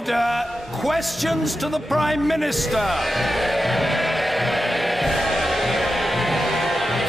Order! Questions to the Prime Minister!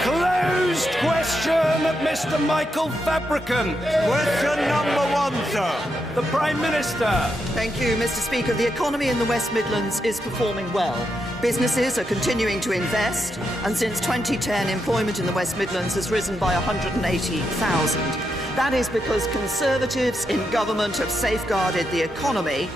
Closed question at Mr. Michael Fabricant. Question number one, sir. The Prime Minister. Thank you, Mr. Speaker. The economy in the West Midlands is performing well. Businesses are continuing to invest, and since 2010, employment in the West Midlands has risen by 180,000. That is because Conservatives in government have safeguarded the economy,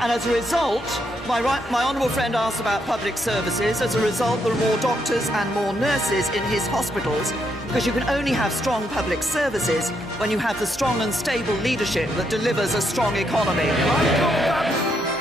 and as a result, my, right, my honourable friend asked about public services. As a result, there are more doctors and more nurses in his hospitals because you can only have strong public services when you have the strong and stable leadership that delivers a strong economy.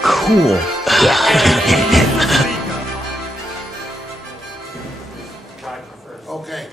Cool. Okay.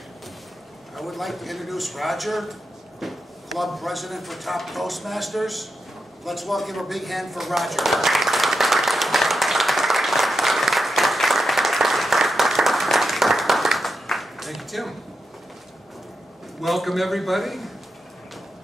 I would like to introduce Roger, club president for Top Toastmasters. Let's welcome a big hand for Roger. Thank you, Tim. Welcome, everybody,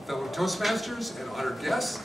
fellow Toastmasters and honored guests.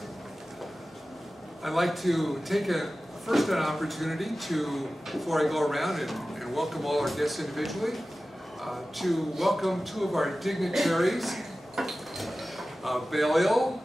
I'd like to take a first an opportunity to, before I go around and, and welcome all our guests individually, uh, to welcome two of our dignitaries. Uh, Bilal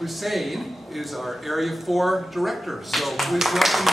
Hussein is our Area 4 Director, so please welcome.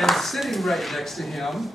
And sitting right next to him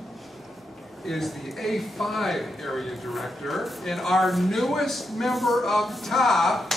is the A5 Area Director and our newest member of TOP.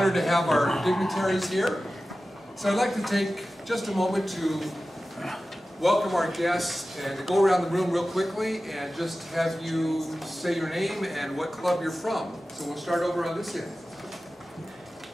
So honored to have our dignitaries here. So I'd like to take just a moment to welcome our guests and to go around the room real quickly and just have you say your name and what club you're from. So we'll start over on this end.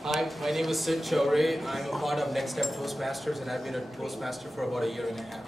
Hi, my name is Sid Chowre. I'm a part of Next Step Toastmasters and I've been a Toastmaster for about a year and a half.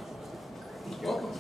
Welcome.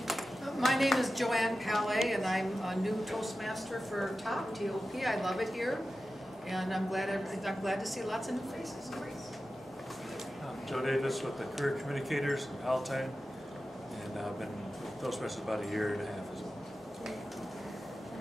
My name is Joanne Palais, and I'm a new Toastmaster for TOP, TOP. I love it here, and I'm glad, I'm glad to see lots of new faces. Great. I'm Joe Davis with the Career Communicators in Palatine, and I've been with Toastmasters about a year and a half as well.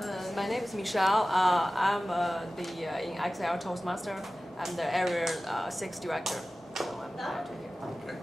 Uh, my name is Michelle. Uh, I'm uh, the uh, in XL Toastmaster. I'm the area uh, six director. So I'm glad to be here.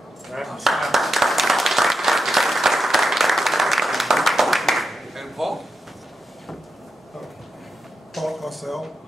And Paul? Paul Clausell.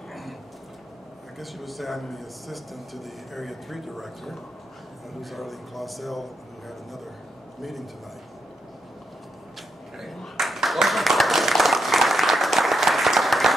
I guess you would say I'm the assistant to the Area Three Director, uh, who's Arlene Clausell, who had another meeting tonight. Okay. Welcome.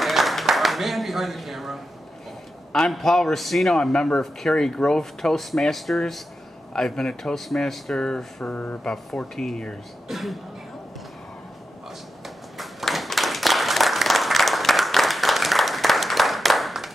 And our man behind the camera, I'm Paul Rossino. I'm a member of Cary Grove Toastmasters. I've been a Toastmaster for about 14 years. awesome.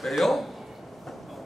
Bail?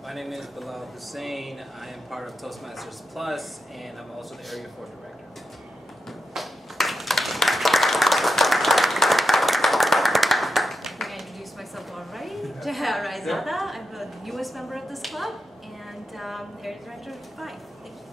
My name is Bilal Hussein. I am part of Toastmasters Plus, and I'm also the Area 4 Director. I think I introduced myself all right. Raizada, I'm the newest member of this club, and um, area director of five. Thank you.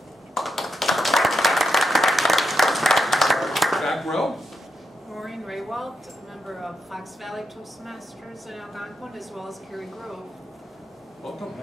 Back row? Maureen Raywald, a member of Fox Valley Toastmasters in Algonquin, as well as Cary Grove. Welcome.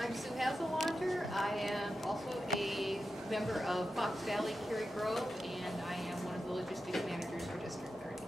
I'm Sue Hazelwater. I am also a member of Fox Valley Cary Grove, and I am one of the logistics managers for District 30.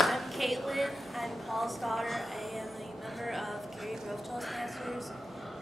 I'm Caitlin. I'm Paul's daughter. I am a member of Cary Grove Toastmasters.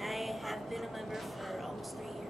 I have been a member for almost three years.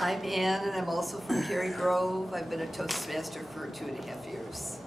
I'm Ann, and I'm also from Cary Grove. I've been a Toastmaster for two and a half years.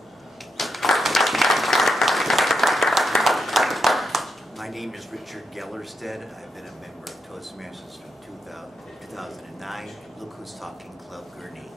My name is Richard Gellerstedt. I've been a member of Toastmasters from 2000 2009. Look Who's Talking Club Gurnee.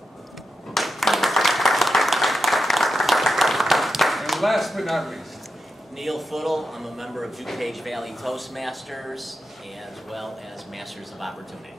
And last but not least, Neil Footle, I'm a member of DuPage Valley Toastmasters, as well as Masters of Opportunity.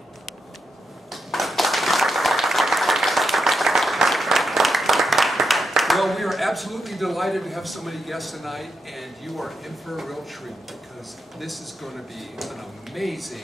Absolutely delighted to have so many guests tonight, and you are in for a real treat because this is going to be an amazing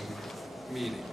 meeting.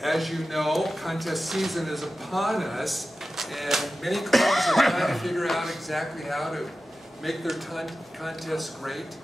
As you know, contest season is upon us, and many clubs are trying to figure out exactly how to make their con contests great.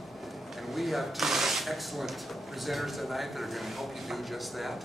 And we have two excellent presenters tonight that are going to help you do just that.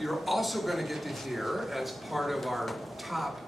You're also going to get to hear, as part of our top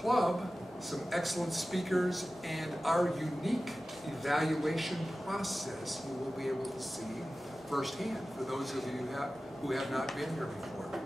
club, some excellent speakers and our unique evaluation process you will be able to see firsthand for those of you who have, who have not been here before.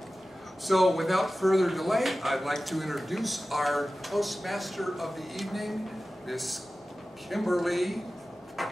So without further delay, I'd like to introduce our Toastmaster of the evening, Miss Kimberly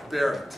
Barrett.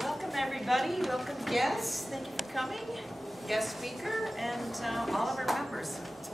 Welcome, everybody. Welcome, guests. Thank you for coming. Guest speaker and uh, all of our members. It's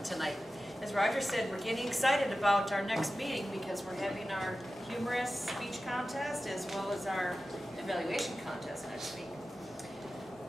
wonderful to see everyone tonight. As Roger said, we're getting excited about our next meeting because we're having our humorous speech contest as well as our evaluation contest next week.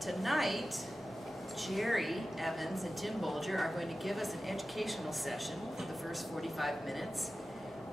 Tonight, Jerry Evans and Tim Bolger are going to give us an educational session for the first 45 minutes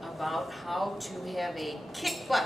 about how to have a kick butt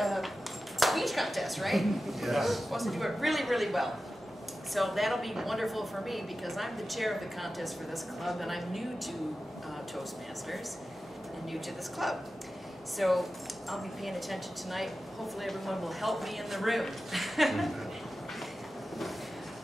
uh, speech contest, right? Yes. Wants to do it really, really well. So that'll be wonderful for me because I'm the chair of the contest for this club and I'm new to uh, Toastmasters and new to this club. So I'll be paying attention tonight. Hopefully everyone will help me in the room.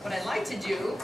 what I'd like to do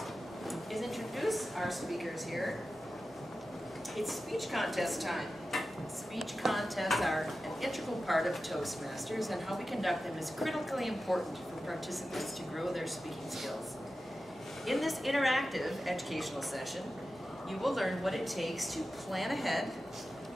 is introduce our speakers here. It's speech contest time. Speech contests are an integral part of Toastmasters and how we conduct them is critically important for participants to grow their speaking skills. In this interactive educational session, you will learn what it takes to plan ahead,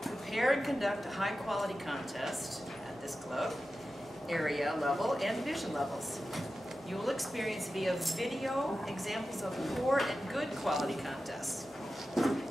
prepare and conduct a high-quality contest at this club, area level, and division levels. You will experience via video examples of poor and good quality contests.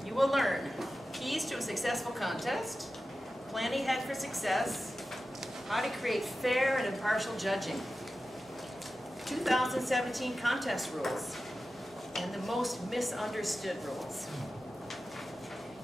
You will learn keys to a successful contest, planning ahead for success, how to create fair and impartial judging, 2017 contest rules, and the most misunderstood rules.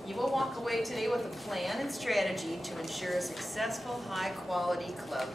You will walk away today with a plan and strategy to ensure a successful, high-quality club,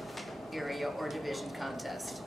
area, or division contest.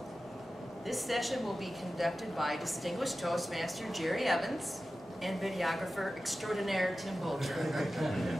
This session will be conducted by distinguished Toastmaster Jerry Evans and videographer extraordinaire Tim Bolger.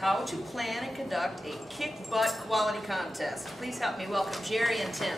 How to plan and conduct a kick butt quality contest. Please help me welcome Jerry and Tim.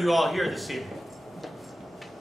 You all here this evening?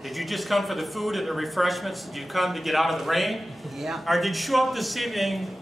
Did you just come for the food and the refreshments? Did you come to get out of the rain? Yeah. Or did you show up this evening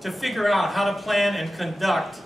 to figure out how to plan and conduct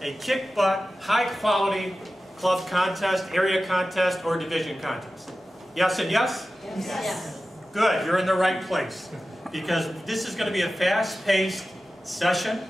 a kick butt, high quality club contest, area contest, or division contest? Yes and yes? Yes. Good, you're in the right place. Because this is going to be a fast-paced session.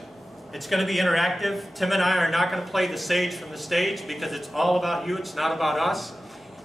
It's going to be interactive. Tim and I are not going to play the sage from the stage because it's all about you, it's not about us.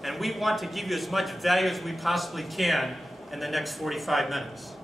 And we want to give you as much value as we possibly can in the next 45 minutes.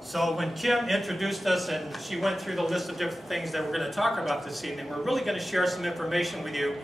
So when Kim introduced us and she went through the list of different things that we're going to talk about this evening, we're really going to share some information with you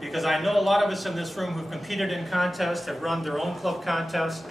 because I know a lot of us in this room who've competed in contests, have run their own club contests.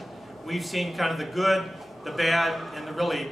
We've seen kind of the good, the bad, and the really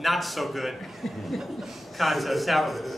not so good we?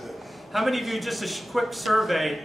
How many of you, just a quick survey,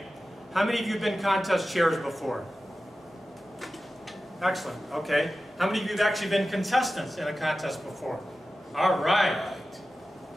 how many of you have been contest chairs before? Excellent, okay. How many of you have actually been contestants in a contest before? All right.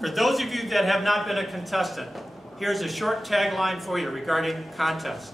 For those of you that have not been a contestant, here's a short tagline for you regarding contests.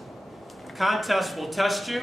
Contests will test you,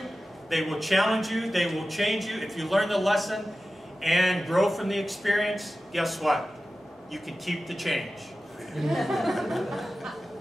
they will challenge you, they will change you. If you learn the lesson and grow from the experience, guess what? You can keep the change.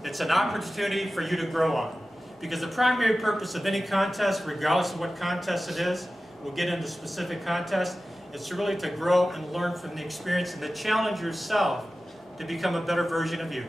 it's an opportunity for you to grow on. Because the primary purpose of any contest, regardless of what contest it is, we'll get into specific contests, is really to grow and learn from the experience and to challenge yourself to become a better version of you.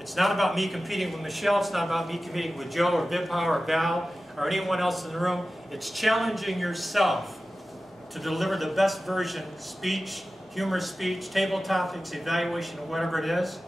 It's not about me competing with Michelle, it's not about me competing with Joe or Vipau or Val or anyone else in the room. It's challenging yourself to deliver the best version, speech, humorous speech, table topics, evaluation, or whatever it is.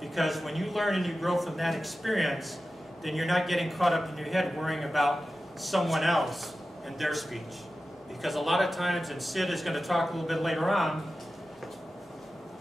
Because when you learn and you grow from that experience, then you're not getting caught up in your head worrying about someone else and their speech. Because a lot of times, and Sid is going to talk a little bit later on,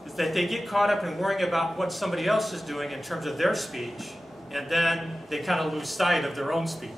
is that they get caught up in worrying about what somebody else is doing in terms of their speech, and then they kind of lose sight of their own speech.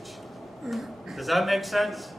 Does that make sense?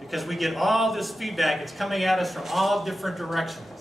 Because we get all this feedback, it's coming at us from all different directions.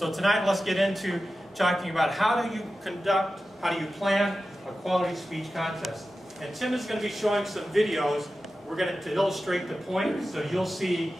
So tonight, let's get into talking about how do you conduct, how do you plan a quality speech contest. And Tim is going to be showing some videos. We're going to, to illustrate the point, so you'll see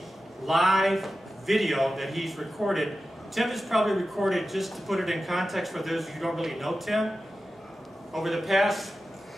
live video that he's recorded. Tim has probably recorded, just to put it in context for those who don't really know Tim, over the past,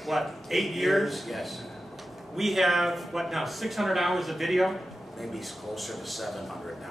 what, eight years? Yes. We have, what now, 600 hours of video? Maybe it's closer to 700 now.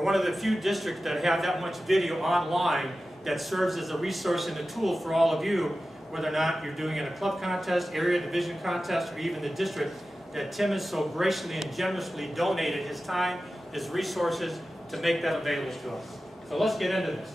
We're one of the few districts that have that much video online that serves as a resource and a tool for all of you, whether or not you're doing it in a club contest, area division contest, or even the district, that Tim has so graciously and generously donated his time, his resources to make that available to us. So let's get into this.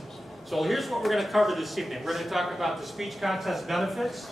So here's what we're going to cover this evening. We're going to talk about the speech contest benefits,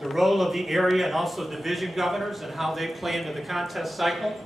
the role of the area and also division governors and how they play into the contest cycle.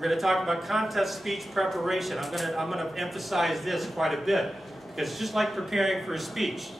We're going to talk about contest speech preparation. I'm going to, I'm going to emphasize this quite a bit because it's just like preparing for a speech,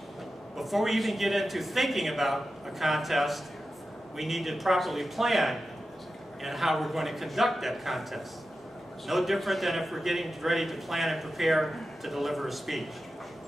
before we even get into thinking about a contest, we need to properly plan and how we're going to conduct that contest. No different than if we're getting ready to plan and prepare to deliver a speech.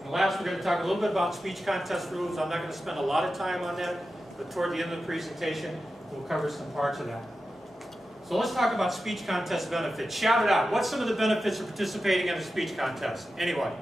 And last, we're going to talk a little bit about speech contest rules. I'm not going to spend a lot of time on that, but toward the end of the presentation, we'll cover some parts of that. So let's talk about speech contest benefits. Shout it out. What's some of the benefits of participating in a speech contest? Anyone?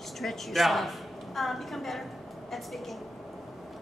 Stretch Val. yourself. Um, become better at speaking.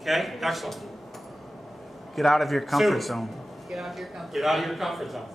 Okay, excellent. Get out of your comfort Sue. zone. Get out of your comfort. Get out of your comfort zone.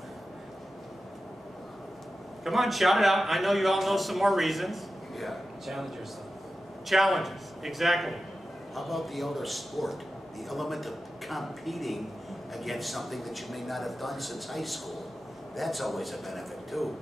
Come on, shout it out. I know you all know some more reasons. Yeah. Challenge yourself. Challenges, exactly. How about the other sport? The element of competing against something that you may not have done since high school. That's always a benefit too.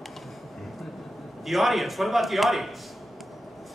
The audience, what about the audience?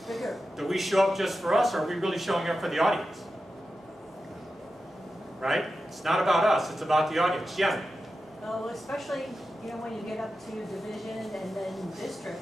Bigger. Do we show up just for us, or are we really showing up for the audience? Right? It's not about us, it's about the audience. Yeah, Oh, especially, you know, when you get up to division and then district,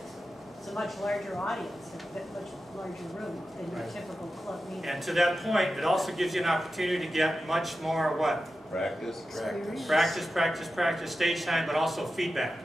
it's a much larger audience, a bit much larger room than your Right. typical club meeting. and to that point, it also gives you an opportunity to get much more what? Practice. Practice. Practice, practice, practice, stage time, but also feedback.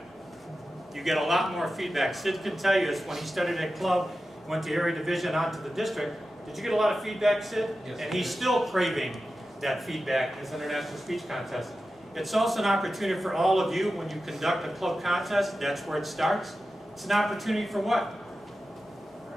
You get a lot more feedback. Sid can tell you this, when he studied at club, went to area division onto the district, did you get a lot of feedback, Sid? Yes. And he's still craving that feedback in his international speech contest. It's also an opportunity for all of you, when you conduct a club contest, that's where it starts. It's an opportunity for what?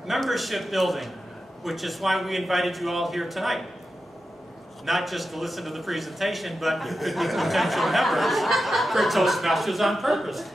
Membership building, which is why we invited you all here tonight. Not just to listen to the presentation, but you could be potential members for Toastmasters on purpose.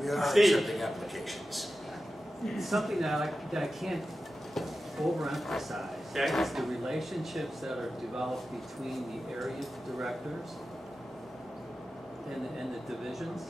We are Steve. accepting applications. Something that I, that I can't overemphasize. Okay. It's the relationships that are developed between the area directors and, the- and the divisions,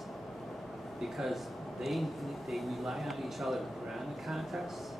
because they, they rely on each other to run the contests,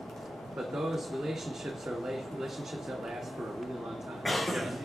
but those relationships are relationships that last for a really long time,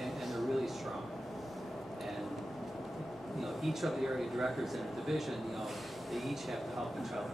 and, and, they're really strong. And, you know, each of the area directors in a division, you know, they each have to help each other,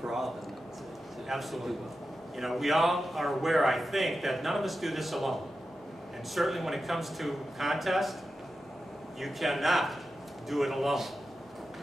for all of them to, to Absolutely. do well. You know, we all are aware, I think, that none of us do this alone. And certainly when it comes to contest, you cannot do it alone.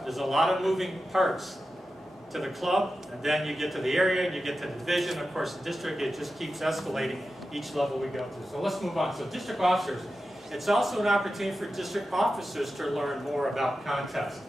There's a lot of moving parts to the club, and then you get to the area, and you get to the division, of course, the district, it just keeps escalating each level we go through. So let's move on. So district officers, it's also an opportunity for district officers to learn more about contest.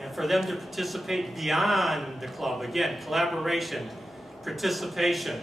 And for them to participate beyond the club. Again, collaboration, participation.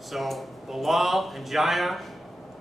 So Bilal and Jaya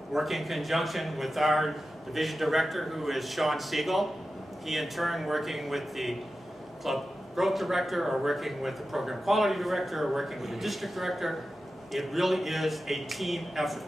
work in conjunction with our division director, who is Sean Siegel. He in turn working with the club growth director, or working with the program quality director, or working with the district director. It really is a team effort.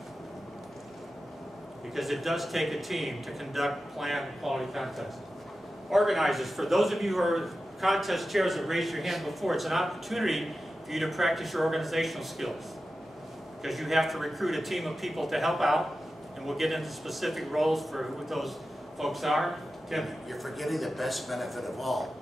because it does take a team to conduct planned quality contests. Organizers, for those of you who are contest chairs that raised your hand before, it's an opportunity for you to practice your organizational skills. Because you have to recruit a team of people to help out, and we'll get into specific roles for who those folks are. Tim? You're forgetting the best benefit of all.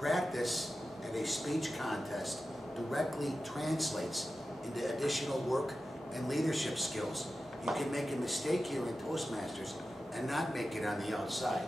Practice at a speech contest directly translates into additional work and leadership skills. You can make a mistake here in Toastmasters and not make it on the outside.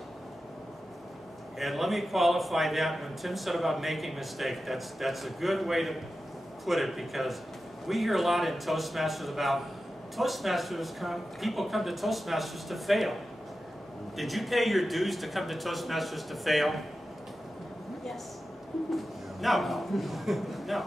And let me qualify that, when Tim said about making mistakes, that's, that's a good way to put it, because we hear a lot in Toastmasters about, Toastmasters come, people come to Toastmasters to fail. Did you pay your dues to come to Toastmasters to fail? No. No.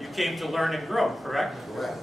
You came to learn and grow, correct? Correct.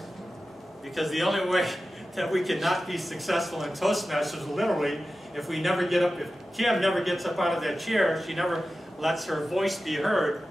Because the only way that we cannot be successful in Toastmasters, literally, if we never get up, if Kim never gets up out of that chair, she never lets her voice be heard,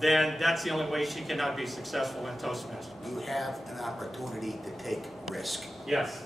then that's the only way she cannot be successful in Toastmasters. You have an opportunity to take risk. Yes,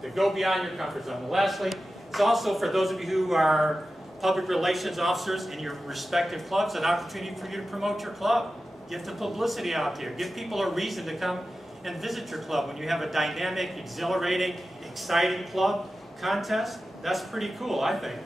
to go beyond your comfort zone. And lastly, it's also for those of you who are public relations officers in your respective clubs, an opportunity for you to promote your club. Give the publicity out there. Give people a reason to come and visit your club. When you have a dynamic, exhilarating, exciting club contest, that's pretty cool, I think.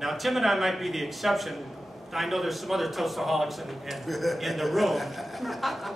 Now, Tim and I might be the exception. I know there's some other toastaholics in, in, in the room.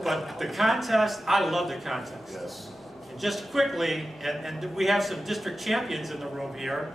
But the contest, I love the contest. Yes. And just quickly, and, and we have some district champions in the room here.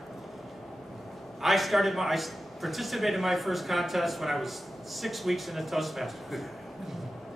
I started my, I participated in my first contest when I was six weeks into Toastmaster.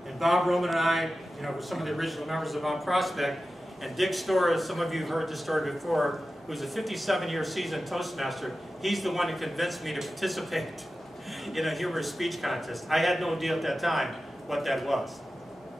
And Bob Roman and I, you know, were some of the original members of Mount Prospect. And Dick Stora, some of you have heard this story before, who's a 57-year seasoned Toastmaster. He's the one who convinced me to participate in a humorous speech contest. I had no idea at that time what that was.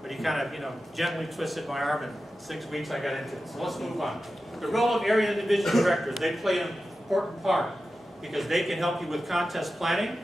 But he kind of, you know, gently twisted my arm, and six weeks I got into it. So let's move on. The role of area division directors, they play an important part because they can help you with contest planning,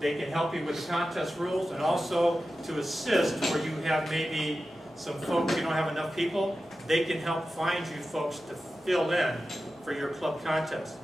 they can help you with the contest rules, and also to assist where you have maybe some folks, you don't have enough people, they can help find you folks to fill in for your club contest.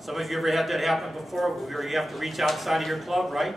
Some of you ever had that happen before, where you have to reach outside of your club, right?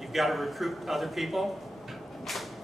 You've got to recruit other people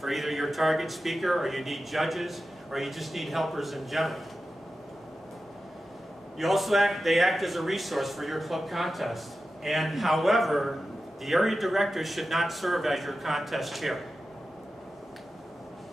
for either your target speaker, or you need judges, or you just need helpers in general. You also act, they act as a resource for your club contest. And hmm. however, the area director should not serve as your contest chair.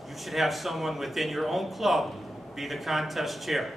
You should have someone within your own club be the contest chair.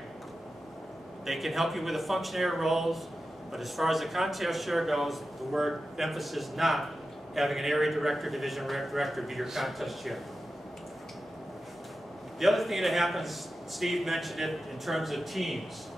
They can help you with the functionary roles, but as far as the contest chair goes, the word emphasis not having an area director, division director be your contest chair. The other thing that happens, Steve mentioned it in terms of teams,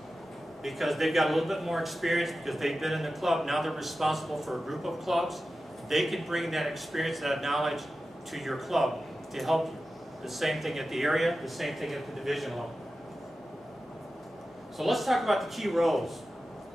because they've got a little bit more experience because they've been in the club, now they're responsible for a group of clubs. They can bring that experience, that knowledge to your club to help you. The same thing at the area, the same thing at the division level. So let's talk about the key roles.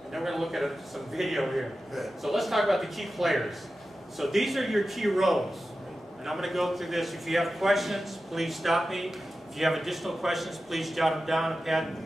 And then we're going to look at some video here. So let's talk about the key players. So these are your key roles. And I'm going to go through this. If you have questions, please stop me. If you have additional questions, please jot them down, and pad,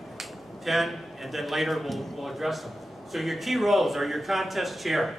pen, and then later we'll, we'll address them. So your key roles are your contest chair.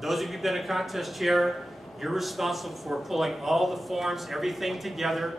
Those of you who've been a contest chair, you're responsible for pulling all the forms, everything together,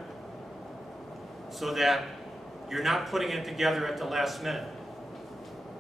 so that you're not putting it together at the last minute.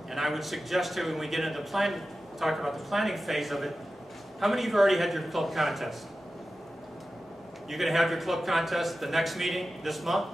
And I would suggest to when we get into the plan, talk about the planning phase of it, how many of you have already had your club contest? You're going to have your club contest the next meeting this month?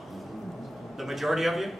The majority of you?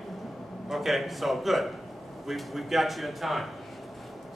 Okay, so good. We've, we've got you in time.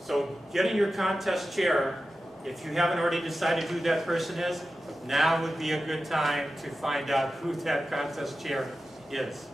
So getting your contest chair, if you haven't already decided who that person is, now would be a good time to find out who that contest chair is.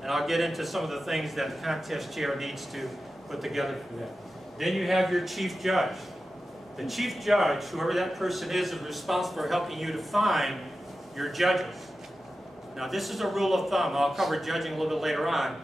And I'll get into some of the things that the contest chair needs to put together for that. Then you have your chief judge. The chief judge, whoever that person is, is responsible for helping you to find your judges. Now this is a rule of thumb, I'll cover judging a little bit later on,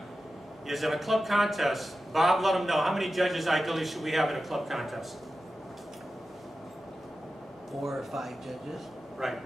is in a club contest, Bob let them know, how many judges ideally should we have in a club contest? Four or five judges. Right.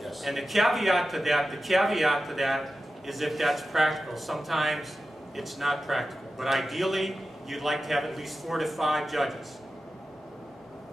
Yes. And the caveat to that, the caveat to that is if that's practical. Sometimes it's not practical. But ideally, you'd like to have at least four to five judges.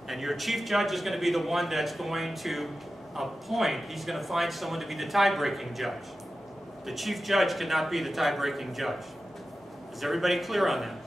And your chief judge is going to be the one that's going to appoint, he's going to find someone to be the tie-breaking judge. The chief judge cannot be the tie-breaking judge. Is everybody clear on that?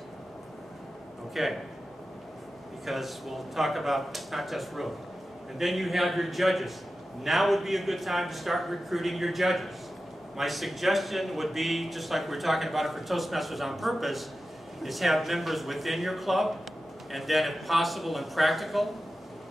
Okay. Because we'll talk about contest rule. And then you have your judges. Now would be a good time to start recruiting your judges. My suggestion would be, just like we're talking about it for Toastmasters on purpose, is have members within your club, and then if possible and practical,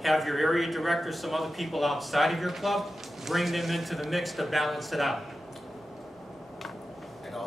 have your area director, some other people outside of your club, bring them into the mix to balance it out.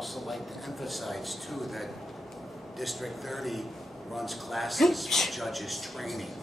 I'd also like to emphasize too that District 30 runs classes for judges training.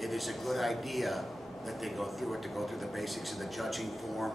It is a good idea that they go through it, to go through the basics of the judging form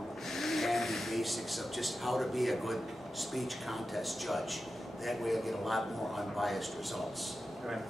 and the basics of just how to be a good speech contest judge. That way you'll get a lot more unbiased results. Right.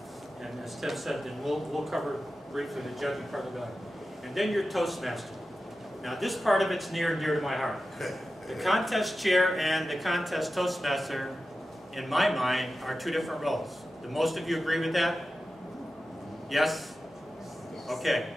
And as Tim said, then we'll, we'll cover briefly the judging part of that. And then your Toastmaster. Now this part of it's near and dear to my heart. The contest chair and the contest Toastmaster, in my mind, are two different roles. Do most of you agree with that? Yes? Okay.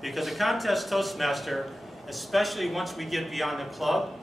Because a contest Toastmaster, especially once we get beyond the club,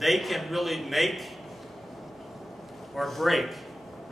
they can really make or break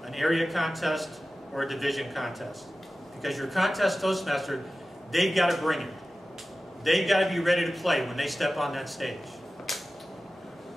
an area contest or a division contest. Because your contest Toastmaster, they've got to bring it. They've got to be ready to play when they step on that stage.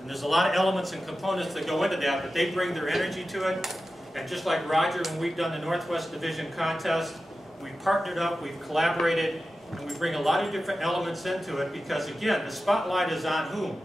And there's a lot of elements and components that go into that, but they bring their energy to it. And just like Roger, when we've done the Northwest Division contest, we've partnered up, we've collaborated, and we bring a lot of different elements into it because, again, the spotlight is on whom?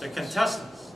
The contestants.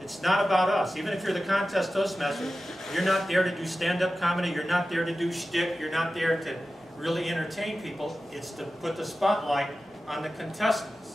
It's not about us. Even if you're the contest Toastmaster, you're not there to do stand-up comedy, you're not there to do shtick, you're not there to really entertain people. It's to put the spotlight on the contestants.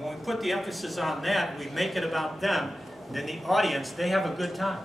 When we put the emphasis on that, we make it about them, then the audience, they have a good time.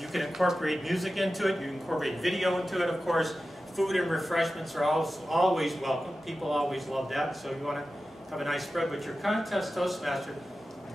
You can incorporate music into it, you can incorporate video into it, of course. Food and refreshments are always, always welcome. People always love that, so you want to have a nice spread. But your contest Toastmaster,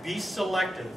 be selective.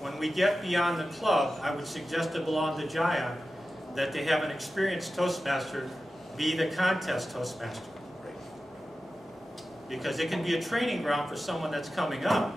When we get beyond the club, I would suggest to Bilal to Jaya that they have an experienced Toastmaster be the contest Toastmaster. Because it can be a training ground for someone that's coming up,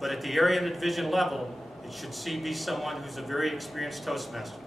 but at the area and the division level, it should see, be someone who's a very experienced Toastmaster.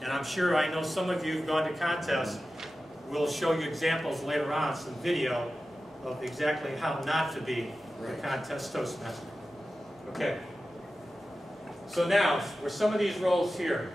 And I'm sure, I know some of you have gone to contests, we'll show you examples later on, some video of exactly how not to be Right. a contest Toastmaster. Okay. So now, for some of these roles here,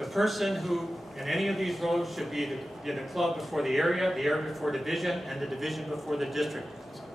the person who, in any of these roles, should be the- in the club before the area, the area before division, and the division before the district.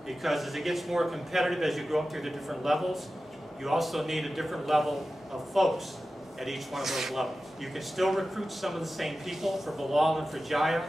Because as it gets more competitive, as you go up through the different levels, you also need a different level of folks at each one of those levels. You can still recruit some of the same people for Bilal and for Jaya,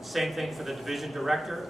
same thing for the division director,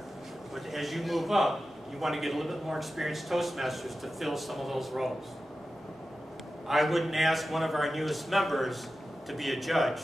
but as you move up, you want to get a little bit more experienced Toastmasters to fill some of those roles. I wouldn't ask one of our newest members to be a judge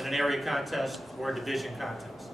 in an area contest or a division contest.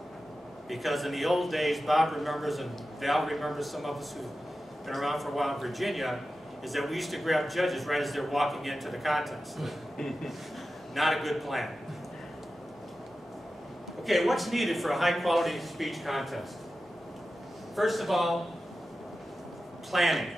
Because in the old days, Bob remembers and Val remembers, some of us who've been around for a while in Virginia, is that we used to grab judges right as they're walking into the contest. Not a good plan. Okay, what's needed for a high-quality speech contest? First of all, planning.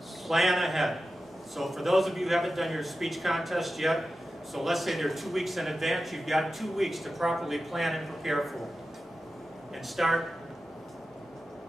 Plan ahead. So for those of you who haven't done your speech contest yet, so let's say they're two weeks in advance, you've got two weeks to properly plan and prepare for it. And start,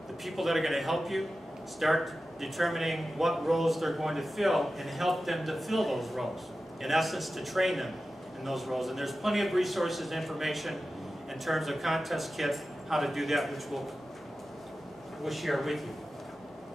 the people that are going to help you, start determining what roles they're going to fill and help them to fill those roles. In essence, to train them in those roles. And there's plenty of resources, and information in terms of contest kits, how to do that, which we'll, we'll share with you.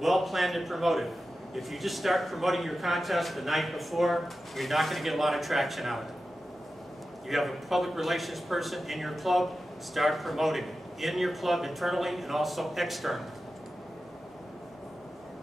Well planned and promoted. If you just start promoting your contest the night before, you're not going to get a lot of traction out of it. You have a public relations person in your club, start promoting it. In your club internally and also externally.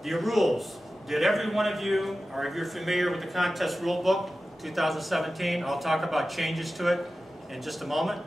The rules. Did every one of you, or if you're familiar with the contest rule book, 2017, I'll talk about changes to it in just a moment.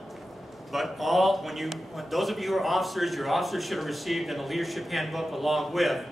But all, when you, when those of you who are officers, your officers should have received in the leadership handbook along with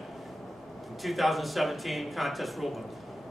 2017 contest rulebook.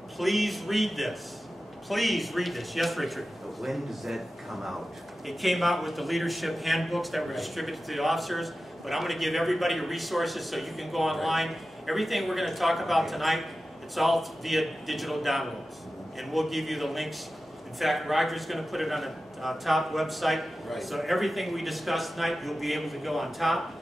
Please read this. Please read this. Yes, Richard? When does that come out? It came out with the leadership handbooks that were distributed to the officers, but I'm gonna give everybody resources so you can go online. Everything we're gonna talk about tonight, it's all via digital downloads. And we'll give you the links. In fact, Roger's gonna put it on the uh, top website. Right. So everything we discussed tonight, you'll be able to go on top.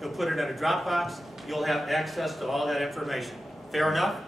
He'll put it in a Dropbox. You'll have access to all that information. Fair enough?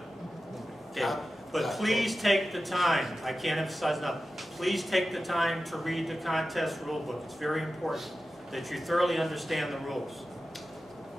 Okay. But please take the time, I can't emphasize enough, please take the time to read the contest rule book. It's very important that you thoroughly understand the rules.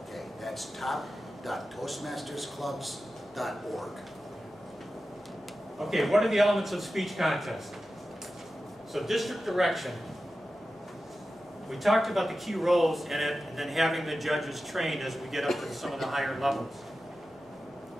Okay, that's top.toastmastersclubs.org. Okay, what are the elements of speech contest? So district direction. We talked about the key roles in it and then having the judges trained as we get up to some of the higher levels.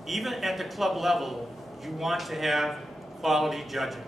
Even at the club level, you want to have quality judging.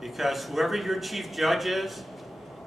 Because whoever your chief judge is,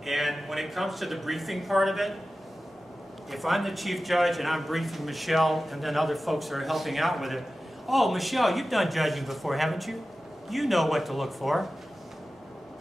and when it comes to the briefing part of it, if I'm the chief judge and I'm briefing Michelle and then other folks are helping out with it, oh, Michelle, you've done judging before, haven't you? You know what to look for.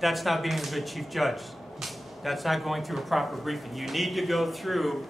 That's not being a good chief judge. That's not going through a proper briefing. You need to go through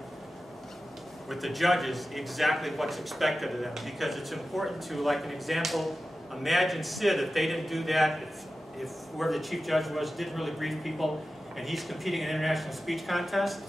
with the judges exactly what's expected of them because it's important to, like an example, imagine Sid, if they didn't do that, if, if whoever the chief judge was didn't really brief people and he's competing in an international speech contest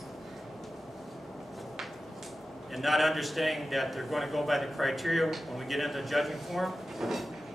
and not understanding that they're going to go by the criteria when we get into the judging form,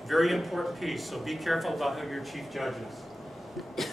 very important piece, so be careful about who your chief judge is.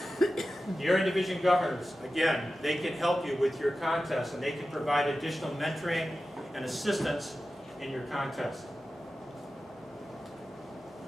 Area division governors, again, they can help you with your contest and they can provide additional mentoring and assistance in your contest.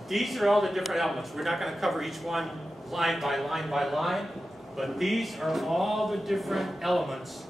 These are all the different elements. We're not going to cover each one line by line by line, but these are all the different elements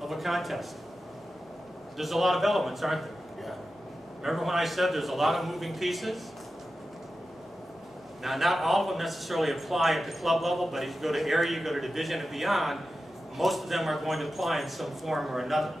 of a contest. There's a lot of elements, aren't there? Yeah. Remember when I said there's a lot of moving pieces? Now, not all of them necessarily apply at the club level, but if you go to area, you go to division and beyond, most of them are going to apply in some form or another.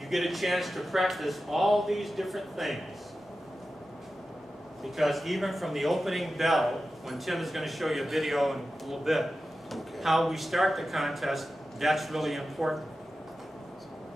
You get a chance to practice all these different things. Because even from the opening bell, when Tim is going to show you a video in a little bit, how we start the contest, that's really important.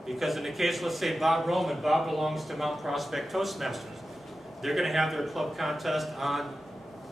Because in the case, let's say Bob Roman, Bob belongs to Mount Prospect Toastmasters. They're going to have their club contest on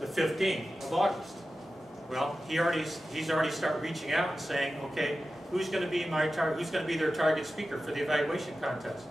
the 15th of August. Well, he already, he's already started reaching out and saying, okay, who's going to be my target, who's going to be their target speaker for the evaluation contest?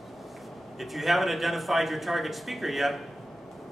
If you haven't identified your target speaker yet,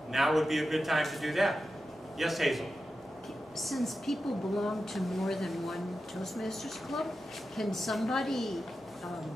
now would be a good time to do that. Yes, Hazel? Since people belong to more than one Toastmasters club, can somebody um,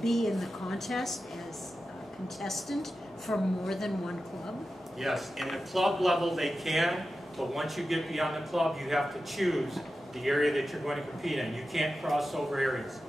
be in the contest as a contestant from more than one club? Yes, in the club level they can, but once you get beyond the club, you have to choose the area that you're going to compete in. You can't cross over areas.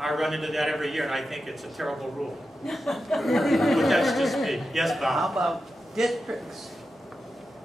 I run into that every year and I think it's a terrible rule. But that's just me. Yes, Bob? How about districts?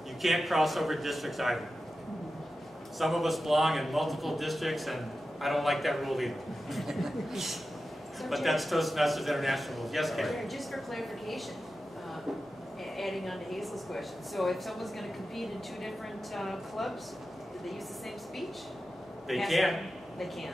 You can't cross over districts either. Some of us belong in multiple districts and I don't like that rule either. But that's Toastmasters International rules. Yes, Kate? Just for clarification, a- adding on to Hazel's question, so if someone's gonna compete in two different uh, clubs, do they use the same speech? They Has- can. They can.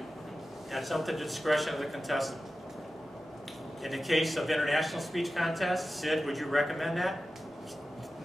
That's up to the discretion of the contestant. In the case of international speech contests, Sid, would you recommend that?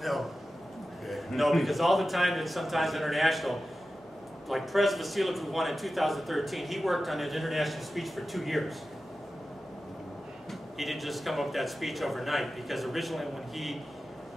No. No, because all the time that sometimes international, like Prez Vasilev, who won in 2013, he worked on an international speech for two years. He didn't just come up with that speech overnight, because originally when he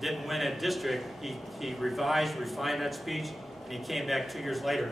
didn't win at district, he, he revised, refined that speech, and he came back two years later,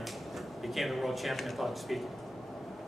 became the world champion in public speaking.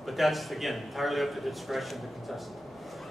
But that's, again, entirely up to the discretion of the contestant.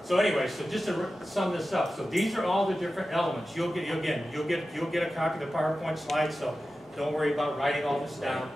So anyway, so just to sum this up, so these are all the different elements. You'll get, you'll again, you'll get, you'll get a copy of the PowerPoint slides, so don't worry about writing all this down.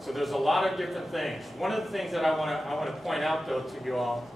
So there's a lot of different things. One of the things that I want to, I want to point out though to you all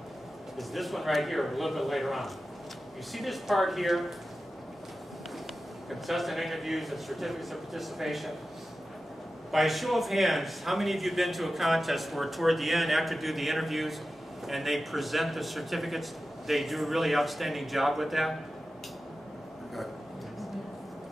is this one right here, a little bit later on. You see this part here, contestant interviews and certificates of participation. By a show of hands, how many of you have been to a contest where toward the end, after do the interviews, and they present the certificates. They do a really outstanding job with that.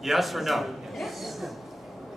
Yes or no?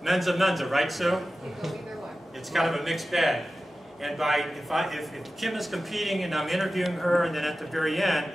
Menza menza, right, Sue? It's kind of a mixed bag. And by, if I, if, if Kim is competing and I'm interviewing her and then at the very end,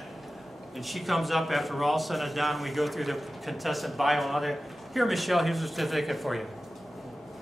and she comes up after we're all said and done, we go through the contestant bio and all that, here, Michelle, here's a certificate for you.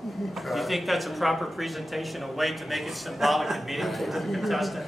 Do you think that's a proper presentation, a way to make it symbolic and meaningful to the contestant?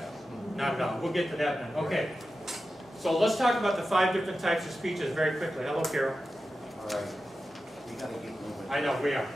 Not at all. We'll get to that then. Okay. So let's talk about the five different types of speeches very quickly. Hello, Carol. All right, we gotta get moving. I know, we are.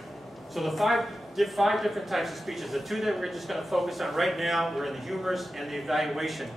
So the five, di- five different types of speeches, the two that we're just gonna focus on right now, we're in the humorous and the evaluation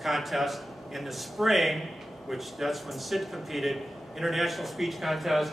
contest. In the spring, which that's when Sid competed, international speech contest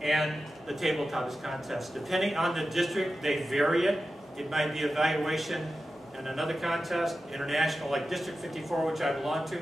and the tabletop contest. Depending on the district, they vary it. It might be evaluation and another contest, international, like District 54, which I belong to,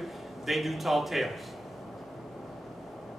they do tall tales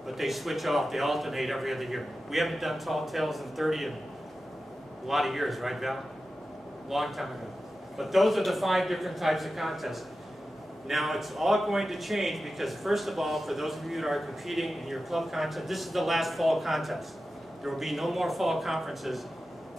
but they switch off, they alternate every other year. We haven't done tall tales in 30 and a lot of years, right, Val? Long time ago. But those are the five different types of contests. Now, it's all going to change because, first of all, for those of you that are competing in your club contest, this is the last fall contest. There will be no more fall conferences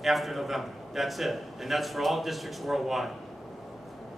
after November. That's it. And that's for all districts worldwide.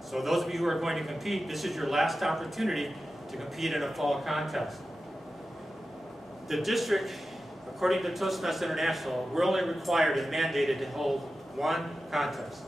So those of you who are going to compete, this is your last opportunity to compete in a fall contest. The district, according to Toastmasters International, we're only required and mandated to hold one contest,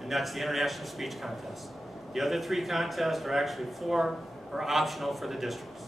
and that's the International Speech Contest. The other three contests, or actually four, are optional for the districts.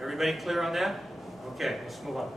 Everybody clear on that? Okay, let's move on.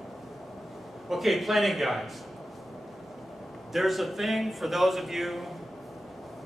Okay, planning guides. There's a thing for those of you,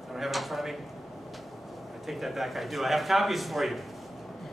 I don't have it in front of me. I take that back, I do. I have copies for you.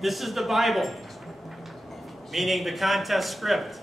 This is the Bible meaning the contest script.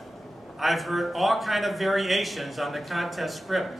I've heard all kind of variations on the contest script.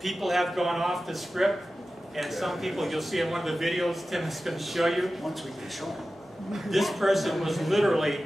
People have gone off the script, and some people, you'll see in one of the videos Tim is going to show you. Once we can show them. This person was literally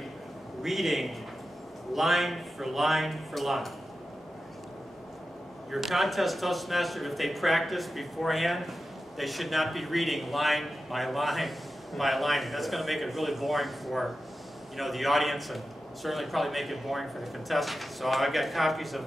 reading line for line for line. Your contest Toastmaster, if they practice beforehand, they should not be reading line by line by line. That's going to make it really boring for you know, the audience and certainly probably make it boring for the contestants. So I've got copies of,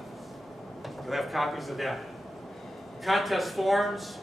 you have copies of that. Contest forms,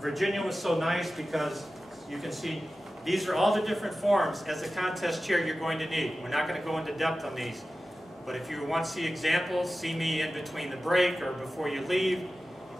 Virginia was so nice because you can see these are all the different forms as a contest chair you're going to need. We're not going to go into depth on these. But if you want to see examples, see me in between the break or before you leave.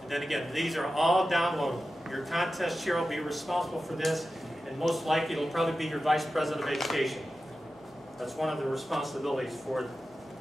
And then again, these are all downloadable. Your contest chair will be responsible for this, and most likely it'll probably be your vice president of education. That's one of the responsibilities for it.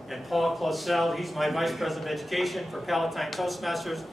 And Paul Clausel, he's my Vice President of Education for Palatine Toastmasters.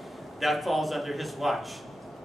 That falls under his watch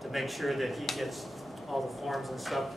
to make sure that he gets all the forms and stuff.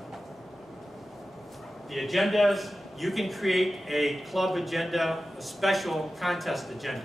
The agendas, you can create a club agenda, a special contest agenda.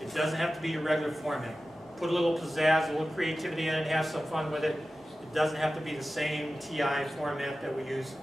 It doesn't have to be your regular format. Put a little pizzazz, a little creativity in it, have some fun with it. It doesn't have to be the same TI format that we use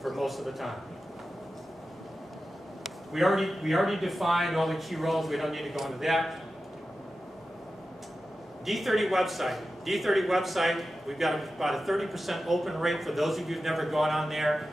for most of the time. We already, we already defined all the key roles, we don't need to go into that. D30 website. D30 website, we've got about a 30% open rate for those of you who've never gone on there.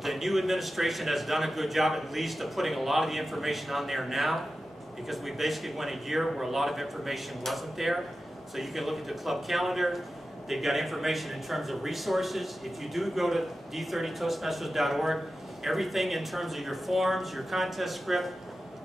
The new administration has done a good job at least of putting a lot of the information on there now because we basically went a year where a lot of information wasn't there. So you can look at the club calendar. They've got information in terms of resources. If you do go to d30toastmasters.org, Everything in terms of your forms, your contest script,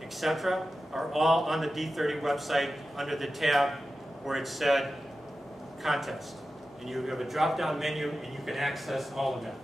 etc., are all on the D30 website under the tab where it said contest. And you have a drop-down menu and you can access all of that.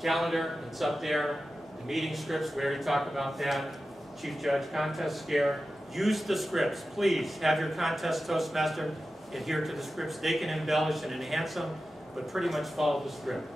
Calendar, it's up there. The meeting scripts, we already talked about that. Chief Judge Contest Chair. Use the scripts. Please have your contest Toastmaster adhere to the scripts. They can embellish and enhance them but pretty much follow the script.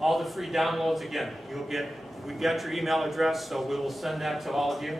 All the free downloads, again, you'll get, we got your email address, so we will send that to all of you.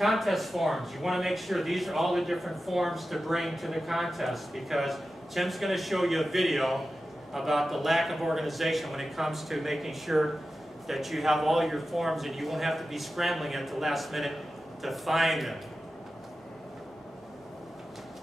Contest forms, you want to make sure these are all the different forms to bring to the contest because Tim's going to show you a video about the lack of organization when it comes to making sure that you have all your forms and you won't have to be scrambling at the last minute to find them.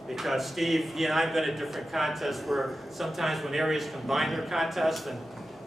Because Steve, he and I have been at different contests where sometimes when areas combine their contests and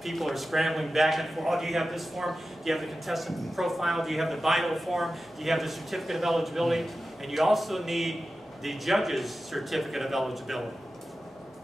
people are scrambling back and forth, oh, do you have this form? Do you have the contestant profile? Do you have the BINO form? Do you have the certificate of eligibility? And you also need the judge's certificate of eligibility.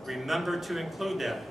Remember to include that.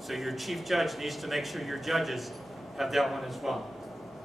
So your chief judge needs to make sure your judges have that one as well.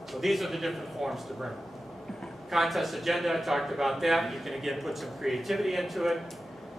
So these are the different forms to bring. Contest agenda, I talked about that. You can again put some creativity into it.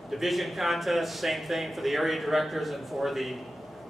Division contest, same thing for the area directors and for the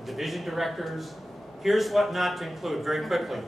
division directors. Here's what not to include very quickly.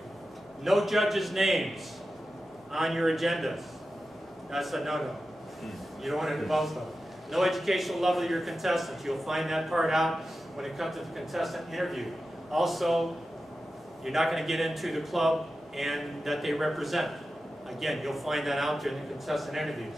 No judges' names on your agendas. That's a no-no. You don't want to involve them. No educational level of your contestants. You'll find that part out when it comes to the contestant interview. Also, you're not going to get into the club and that they represent. Again, you'll find that out during the contestant interviews.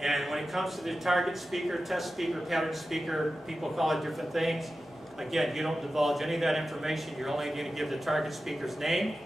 And when it comes to the target speaker, test speaker, pattern speaker, people call it different things. Again, you don't divulge any of that information. You're only going to give the target speaker's name,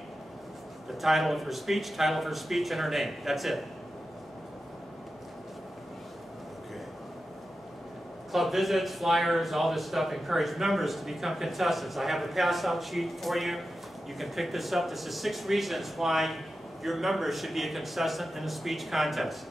the title of her speech, title of her speech, and her name. That's it. Okay. Club visits, flyers, all this stuff, encourage members to become contestants. I have a pass-out sheet for you. You can pick this up. This is six reasons why your members should be a contestant in a speech contest.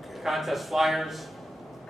Okay. Contest flyers,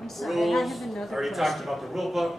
I'm sorry, I have another already question. talked about the rule book.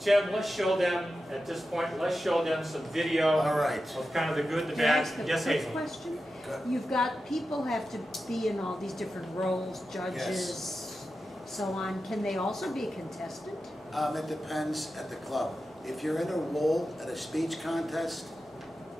Jim, let's show them, at this point, let's show them some video. All right. Of kind of the good, the Can I bad. ask a Yes, quick Hazel? question? You've got, people have to be in all these different roles, judges, so on. Can they also be a contestant? Um, it depends at the club. If you're in a role at a speech contest,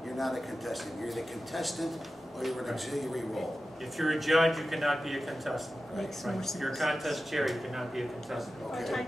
you're not a contestant. You're either contestant or you're an auxiliary role. If you're a judge, you cannot be a contestant. Makes Right. more If you're a contest chair, you cannot be a contestant. Okay.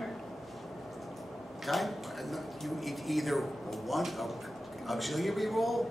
Time, and you e- either one, a auxiliary role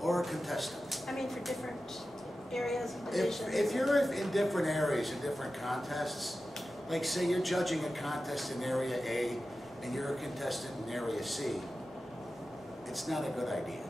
or a contestant. I mean, for different areas and If, divisions. if you're in different areas, in different contests, like say you're judging a contest in area A and you're a contestant in area C, it's not a good idea.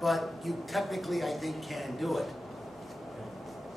But you technically, I think, can do it.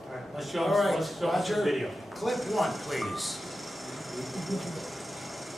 All right, let's show All them, right, let's show them some Roger, video. clip one, please.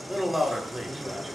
A little louder, please, Roger.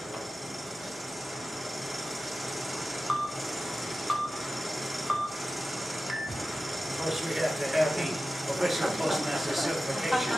Of course, we have to have the official Toastmaster certification.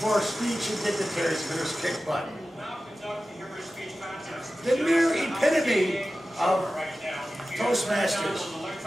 For speech and dignitaries, there's kick button. The humorous speech contest. The mere epitome of Toastmasters.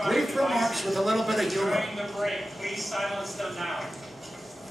Brief remarks with a little bit of humor. During the break, please silence them now.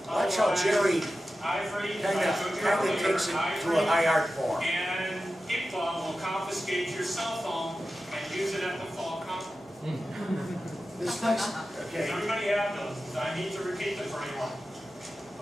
Watch how Jerry kind of, of takes it to a high art form. And Iqbal will confiscate your cell phone and use it at the fall concert. Hmm. This next, okay. Everybody have those, I need to repeat them for anyone.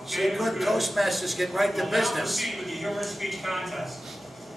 See, good Toastmasters get right to We'll now business. proceed with the humorous speech contest.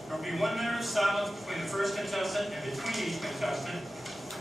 There will be one minute of silence between the first contestant and between each contestant.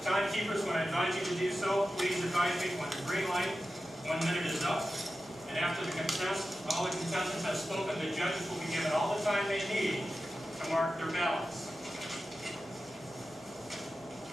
Timekeepers, when I advise you to do so, please advise me when the green light, one minute is up. And after the contest, all the contestants have spoken, the judges will be given all the time they need to mark their ballots.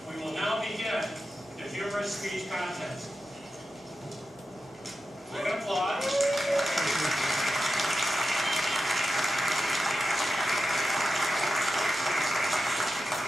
We will now begin the humorous speech contest. We can applaud.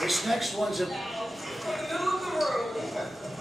This next one's a,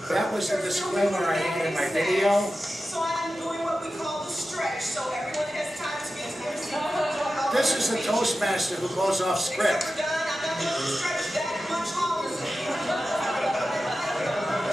that was a disclaimer I had in my video. So I'm doing what we call the stretch, so everyone has time to get to their seat. This is a Toastmaster who goes off script.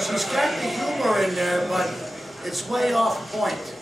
She's got the humor in there, but it's way off point.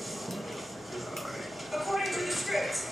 According to the script,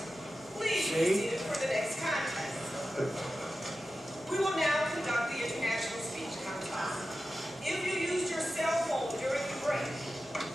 please be See? seated for the next contest. We will now conduct the international speech contest. If you used your cell phone during the break,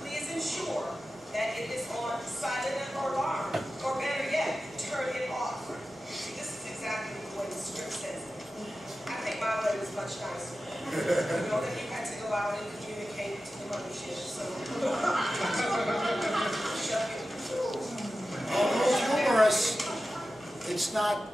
please ensure that it is on silent or alarm, or better yet, turn it off. See, this is exactly the way the script says it. I think my way is much nicer. You know that you had to go out and communicate to the mothership, so. Shut it. Although humorous, it's not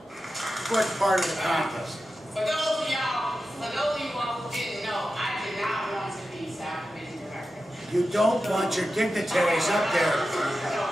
good part of the contest. For those of y'all, for those of you all who didn't know, I did not want to be South Division Director. You don't want your dignitaries up there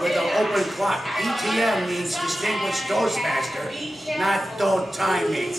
with an open clock. DTM means Distinguished Toastmaster, not don't time me.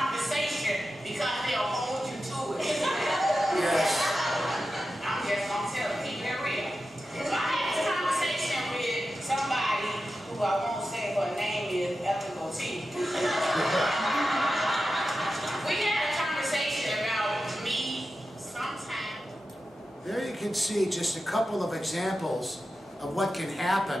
Can see just a couple of examples of what can happen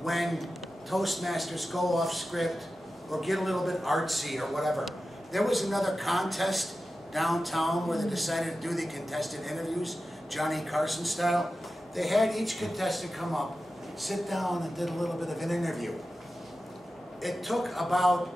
when Toastmasters go off script or get a little bit artsy or whatever. There was another contest downtown where they mm-hmm. decided to do the contestant interviews, Johnny Carson style. They had each contestant come up, sit down and did a little bit of an interview. It took about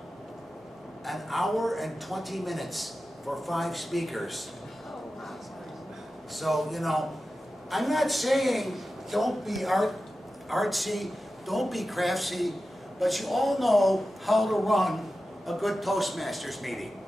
an hour and 20 minutes for five speakers. Oh, so, you know, I'm not saying don't be art, artsy, don't be craftsy, but you all know how to run a good Toastmasters meeting.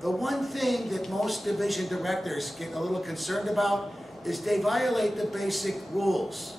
The one thing that most division directors get a little concerned about is they violate the basic rules.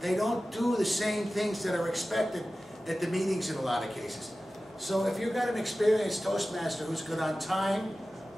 They don't do the same things that are expected at the meetings in a lot of cases. So if you've got an experienced Toastmaster who's good on time,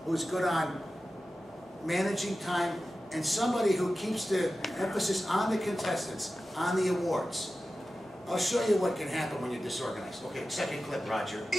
who's good on managing time, and somebody who keeps the emphasis on the contestants, on the awards. I'll show you what can happen when you're disorganized. Okay, second clip, Roger. Over,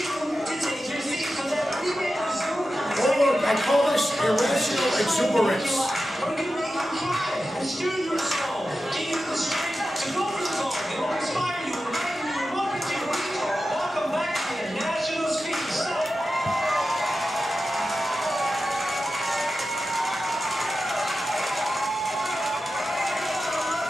I call this irrational exuberance.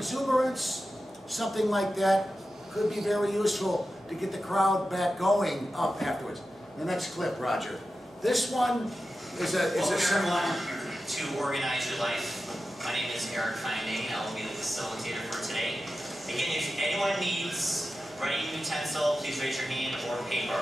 Exuberance, something like that, could be very useful to get the crowd back going up afterwards. The next clip, Roger. This one is a, is a similar. to organize your life. My name is Eric Finding. I will be the facilitator for today. Again, if anyone needs writing utensil, please raise your hand or paper.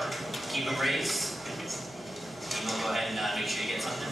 Keep them raised. Will go ahead and uh, make sure you get something.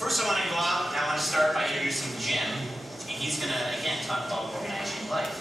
First, I want to go out and I want to start by introducing Jim. He's going to, again, talk about organizing life.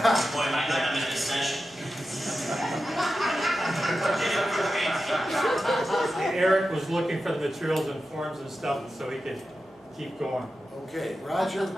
Boy, am I glad I'm in this session. Eric was looking for the materials and forms and stuff so he could keep going. Okay, Roger,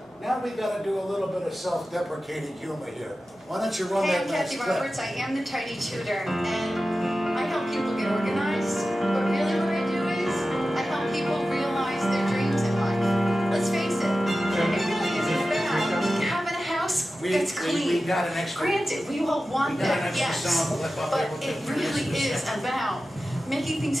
now we gotta do a little bit of self-deprecating humor here. Why don't you run Hey, that I'm next Kathy clip? Roberts. I am the tidy tutor, and I help people get organized. But really, what I do is I help people realize their dreams in life. Let's face it, it really isn't bad having a house We- that's we- we clean. got an extra- Granted, we all want we got an that, extra yes. sound clip up But there. We'll it get to this really is about making things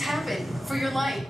happen for your life.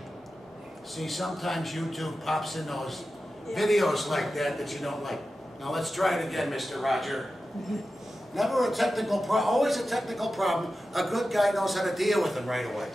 See, sometimes YouTube pops in those videos like that that you don't like. Now let's try it again, Mr. Roger. Never a technical pro, always a technical problem. A good guy knows how to deal with them right away.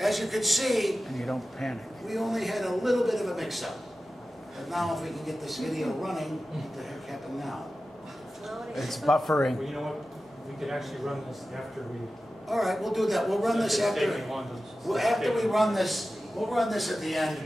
As you can see, And you don't panic. we only had a little bit of a mix-up. But now if we can get this video running, what the heck happened now? It's buffering. Well, you know what, we could actually run this after we. All right, we'll do that. We'll run this after, taking long well, after we run this, we'll run this at the end.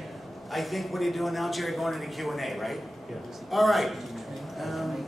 I think, what are you doing now, Jerry? Going into Q and A, right? Yeah. All right. Um,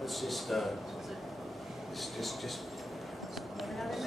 let's just, uh, just, just, just,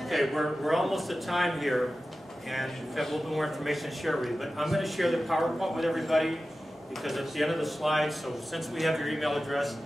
Okay, we're, we're almost at time here, and if you have a little bit more information to share with you, but I'm gonna share the PowerPoint with everybody, because at the end of the slides, so since we have your email address,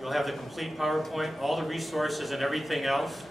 you'll have the complete PowerPoint, all the resources and everything else.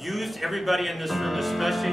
Use everybody in this room, especially,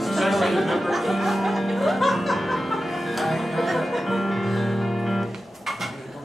especially the members.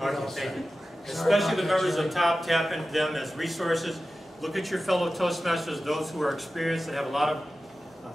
Okay, thank you. Especially the members of Top Tap into them as resources. Look at your fellow Toastmasters, those who are experienced and have a lot of uh,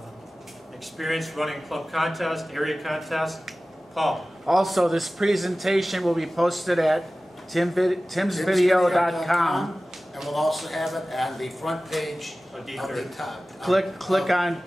experience running club contests, area contests. Paul. Also, this presentation will be posted at timvid- timsvideo.com. And we'll also have it on the front page Of of the D30. top. Click, click on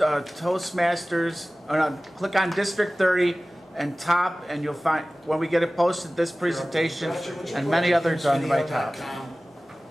uh, Toastmasters, or no, click on District 30 and top, and you'll find, when we get it posted, this presentation and many others on my top.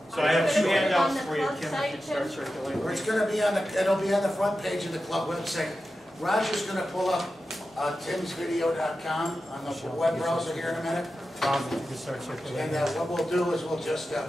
So I have two handouts for you, Kim, site, if you start Tim? circulating. It's gonna be on the, it'll be on the front page of the club website. Roger's gonna pull up uh, timsvideo.com on the web browser here in a minute. Um, you can start circulating. And uh, what we'll do is we'll just, uh,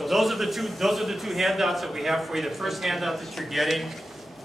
So those are the two, those are the two handouts that we have for you. The first handout that you're getting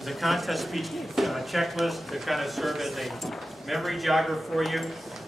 is a contest speech uh, checklist to kind of serve as a memory jogger for you.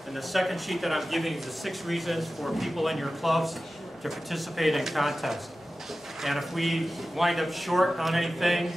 And the second sheet that I'm giving is the six reasons for people in your clubs to participate in contests. And if we wind up short on anything,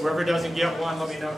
whoever doesn't get one, let me know.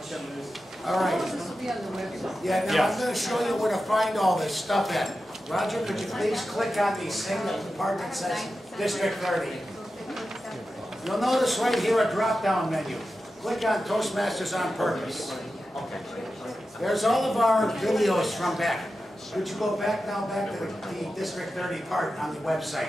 All right. This will be on the website. Yeah, now I'm gonna show you where to find all this stuff at. Roger, could you please click on the the part says District 30? You'll notice right here a drop-down menu. Click on Toastmasters on Purpose. Okay. There's all of our videos from back. Could you go back now, back to the the District 30 part on the website?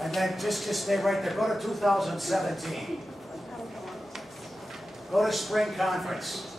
And then just, just stay right there. Go to 2017. Go to Spring Conference.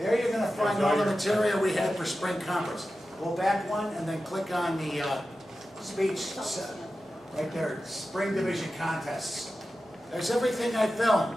There you're gonna find all the material we had for spring conference. Go back one and then click on the, uh, speech, s- right there, spring division contests. There's everything I filmed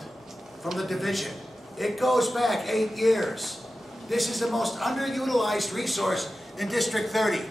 from the division. It goes back eight years. This is the most underutilized resource in District thirty.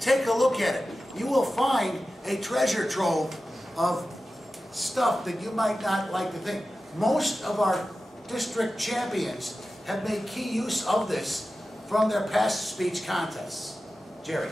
Take a look at it. You will find a treasure trove of stuff that you might not like to think. Most of our district champions have made key use of this from their past speech contests. Jerry?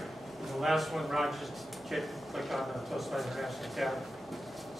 The last one, Roger, just click on the Toastmasters National tab.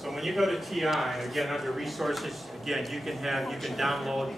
So when you go to TI, again, under resources, again, you can have, you can download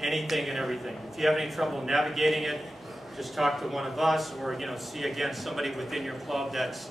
anything and everything. If you have any trouble navigating it, just talk to one of us, or, you know, see again, somebody within your club that's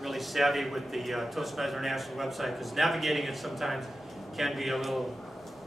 really savvy with the uh, Toastmasters National website, because navigating it sometimes can be a little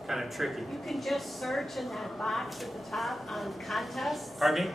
kind of tricky. You can just search in that box at the top on contests. Pardon me?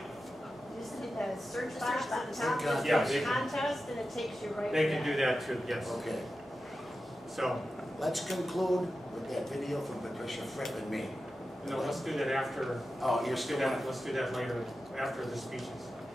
Just hit that search box at the top, Yeah, it they says can- contest, and it takes you right They there. can do that too, yes. Okay. So, Let's conclude with that video from Patricia Fripp and me. no, let's do that after. Oh, you're let's do still that- on? Let's do that later, after the speeches.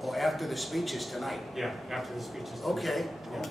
Oh, after the speeches tonight? Yeah, after the speeches. Okay. Yeah.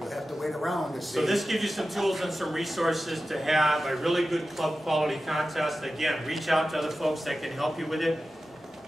You'll have to wait around to see. So this gives you some tools and some resources to have a really good club quality contest. Again, reach out to other folks that can help you with it.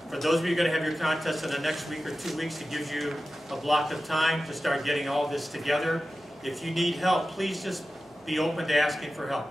For those of you gonna have your contest in the next week or two weeks, it gives you a block of time to start getting all this together. If you need help, please just be open to asking for help.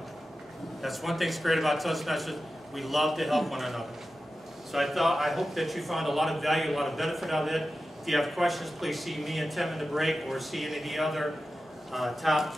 That's one thing that's great about Toastmasters, we love to help one another. So I thought, I hope that you found a lot of value, a lot of benefit out of it. If you have questions, please see me and Tim in the break, or see any of the other uh, top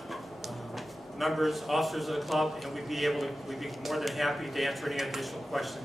um, members, officers of the club, and we'd be able to, we'd be more than happy to answer any additional question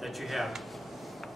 that you have.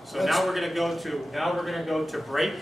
So now we're gonna go to, now we're gonna go to break,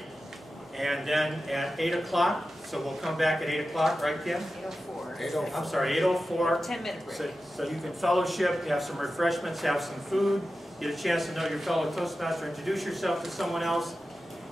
and then at eight o'clock, so we'll come back at eight o'clock, right, Kim? Eight oh four. Eight oh- I'm sorry, eight oh four. Ten minute break. So, so you can fellowship, have some refreshments, have some food, get a chance to know your fellow Toastmaster, introduce yourself to someone else,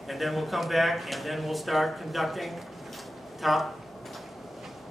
and then we'll come back and then we'll start conducting top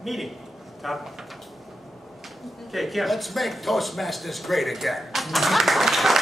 meeting. Top. Okay, Kim. Let's make Toastmasters great again.